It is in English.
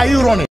are you running?